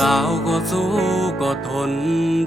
บาก็สู้ก็ทน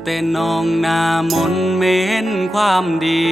แต่น้องหน้ามนเม้นความดี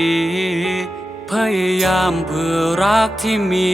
พยายามเพื่อรักที่มี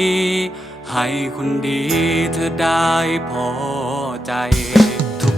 ให้คนดีเธอได้พอใจ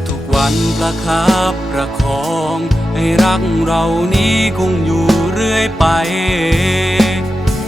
ทุกๆวันประคับประคอง ให้รักเรานี้คงอยู่เรื่อยไป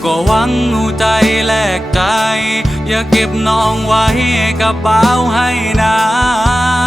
ก็หวังหัวใจแลกใจ อย่าเก็บน้องไว้กับเบาให้นาน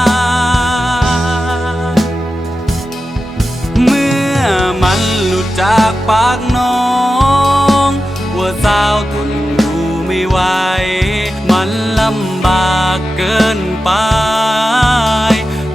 จากปากน้องว่าสาวทนอยู่ไม่ไหว มันลำบากเกินไป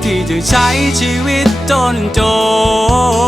ที่จะใช้ชีวิตจนจ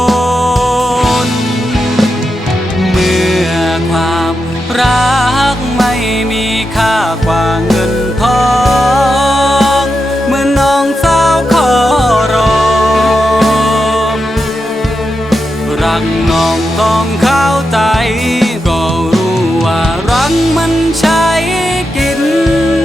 น เมื่อความรักไม่มีค่ากว่าเงิน รักน้องต้องเข้าใจ ก็รู้ว่ารักมันใช้กิน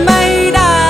ไม่ได้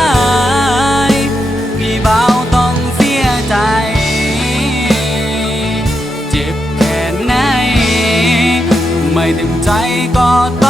พี่เบาต้องเสียใจ เจ็บแค่ไหน ไม่เต็มใจก็ต้อง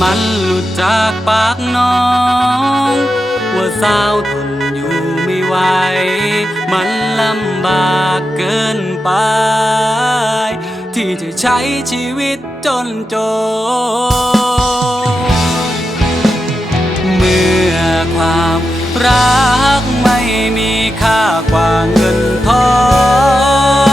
มันหลุดจากปากน้อง ว่าสาวทนอยู่ไม่ไหว มันลำบากเกินไป ที่จะใช้ชีวิตจนจนเมื่อความรัก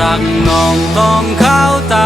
รักน้องต้องเข้าใจ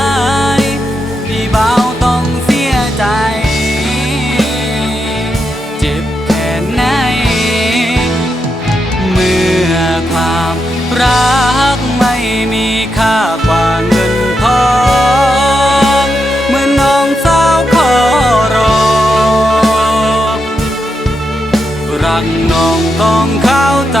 องต้องเข้าใจ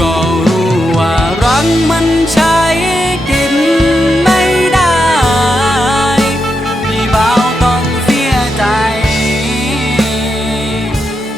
ก็รู้ว่ารักมันใช้กินไม่ได้ พี่เบาต้องเสียใจ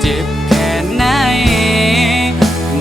เจ็บแค่ไหน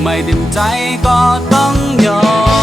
ไม่เต็มใจก็ต้องยอม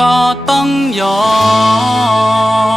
ก็ต้องยอม